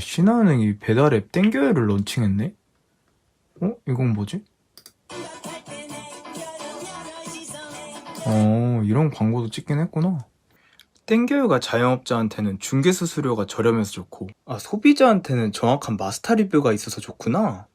아, 신한은행이 배달 앱 땡겨요를 런칭했네? 어? 이건 뭐지? 어, 이런 광고도 찍긴 했구나. 땡겨요가 자영업자한테는 중개 수수료가 저렴해서 좋고, 아, 소비자한테는 정확한 마스터 리뷰가 있어서 좋구나.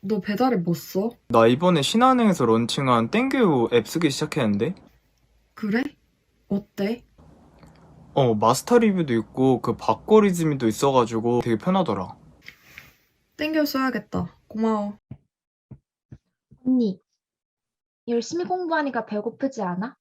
너 배달앱 뭐 써? 나 이번에 신한은행에서 런칭한 땡겨요 앱 쓰기 시작했는데, 그래? 어때? 어, 마스터 리뷰도 있고, 그 바꿔리즘도 있어가지고 되게 편하더라. 땡겨 써야겠다. 고마워. 언니, 열심히 공부하니까 배고프지 않아?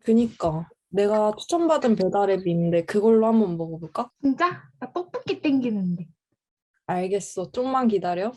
그니까 내가 추천받은 배달앱이 있는데 그걸로 한번 먹어볼까? 진짜? 나 떡볶이 땡기는데. 알겠어. 좀만 기다려.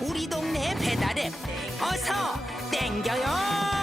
우리 동네 배달앱 어서 땡겨요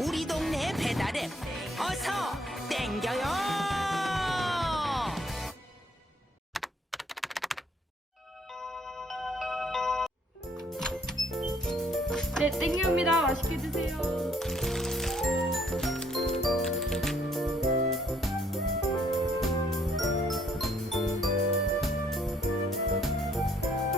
우리 동네 배달앱 어서 땡겨요 네, 땡겨입니다. 맛있게 드세요.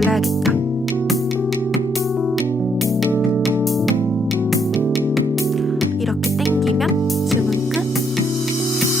골라야겠다. 이렇게 땡기면 주문 끝.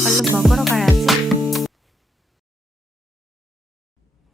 얼른 먹으러 가야지.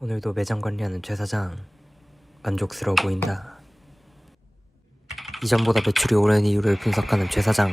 오늘도 매장 관리하는 최 사장 만족스러워 보인다. 이전보다 매출이 오른 이유를 분석하는 최 사장.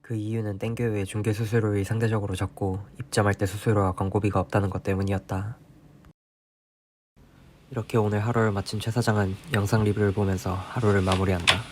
그 이유는 땡겨요의 중개 수수료율이 상대적으로 적고 입점할 때 수수료와 광고비가 없다는 것 때문이었다. 이렇게 오늘 하루를 마친 최 사장은 영상 리뷰를 보면서 하루를 마무리한다.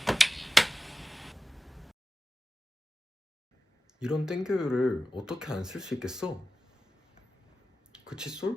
이런 땡겨요를 어떻게 안 쓸 수 있겠어? 그치 솔?